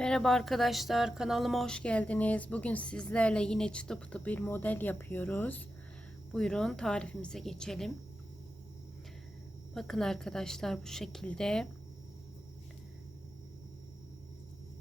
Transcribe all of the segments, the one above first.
Merhaba arkadaşlar kanalıma hoş geldiniz. Bugün sizlerle yine çıtı pıtı bir model yapıyoruz. Buyurun tarifimize geçelim. Bakın arkadaşlar bu şekilde.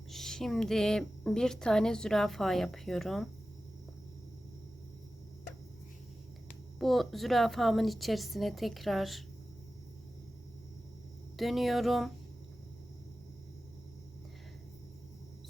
Şimdi bir tane zürafa yapıyorum. Bu zürafamın içerisine tekrar dönüyorum.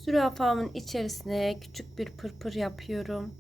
Zürafamın içerisine küçük bir pırpır yapıyorum.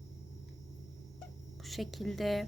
Bu şekilde.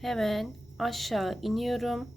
Hemen aşağı iniyorum.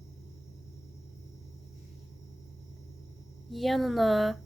Yanına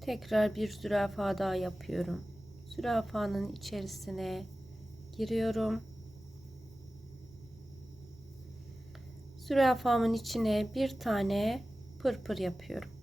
tekrar bir zürafa daha yapıyorum. Zürafanın içerisine giriyorum. Zürafamın içine bir tane pırpır yapıyorum.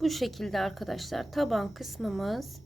Bu şekilde arkadaşlar taban kısmımız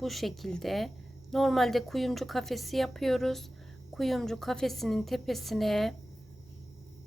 bu şekilde. Normalde kuyumcu kafesi yapıyoruz. Kuyumcu kafesinin tepesine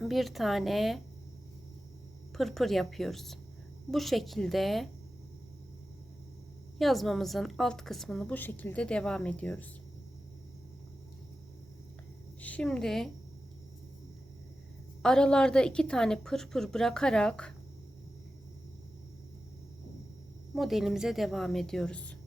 bir tane pırpır yapıyoruz. Bu şekilde yazmamızın alt kısmını bu şekilde devam ediyoruz. Şimdi aralarda iki tane pırpır bırakarak modelimize devam ediyoruz.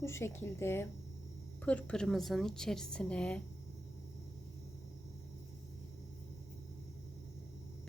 Bu şekilde pırpırımızın içerisine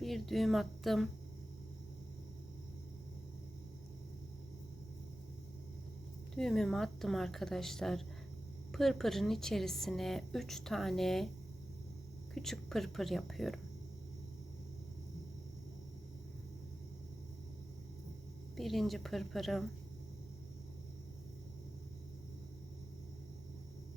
bir düğüm attım. Düğümümü attım arkadaşlar. Pırpırın içerisine 3 tane küçük pırpır yapıyorum. Birinci pırpırım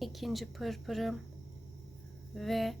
ikinci pırpırım ve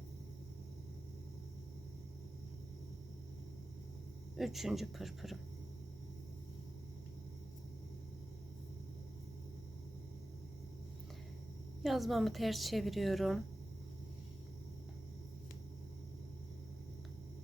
üçüncü pırpırım Yazmamı ters çeviriyorum.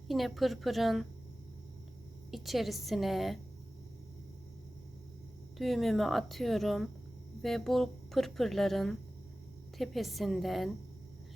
Yine pırpırın içerisine düğümümü atıyorum ve bu pırpırların tepesinden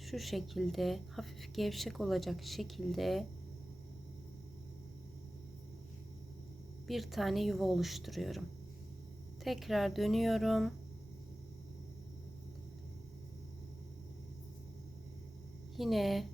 şu şekilde hafif gevşek olacak şekilde bir tane yuva oluşturuyorum. Tekrar dönüyorum. Yine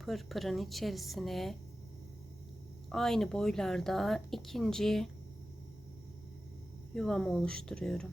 pırpırın içerisine aynı boylarda ikinci yuvamı oluşturuyorum.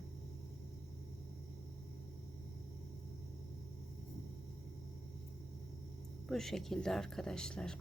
Bu şekilde arkadaşlar.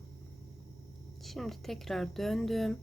Şimdi tekrar döndüm.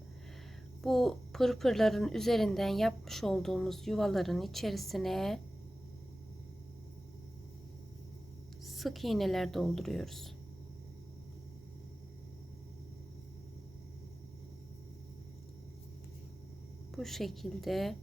Bu pırpırların üzerinden yapmış olduğumuz yuvaların içerisine sık iğneler dolduruyoruz. Bu şekilde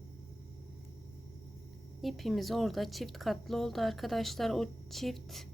ipimiz orada çift katlı oldu arkadaşlar. O çift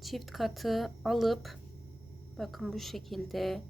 çift katı alıp bakın bu şekilde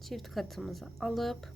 çift katımızı alıp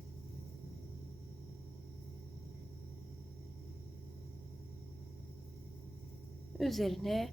üzerine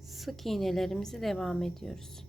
sık iğnelerimizi devam ediyoruz.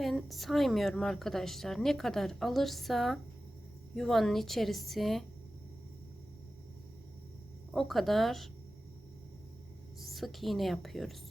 Ben saymıyorum arkadaşlar. Ne kadar alırsa yuvanın içerisi o kadar sık iğne yapıyoruz.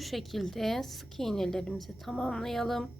Bu şekilde sık iğnelerimizi tamamlayalım.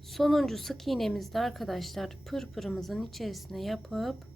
Sonuncu sık iğnemizde arkadaşlar pırpırımızın içerisine yapıp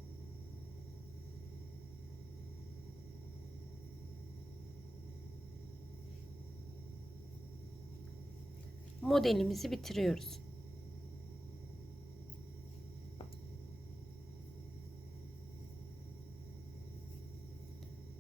modelimizi bitiriyoruz.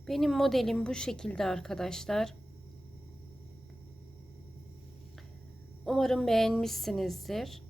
Benim modelim bu şekilde arkadaşlar. Umarım beğenmişsinizdir.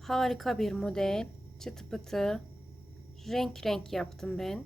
Harika bir model. Çıtı pıtı. Renk renk yaptım ben.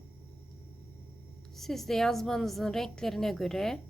Siz de yazmanızın renklerine göre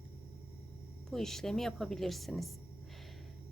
bu işlemi yapabilirsiniz.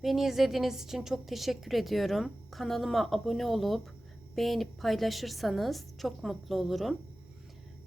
Beni izlediğiniz için çok teşekkür ediyorum. Kanalıma abone olup beğenip paylaşırsanız çok mutlu olurum.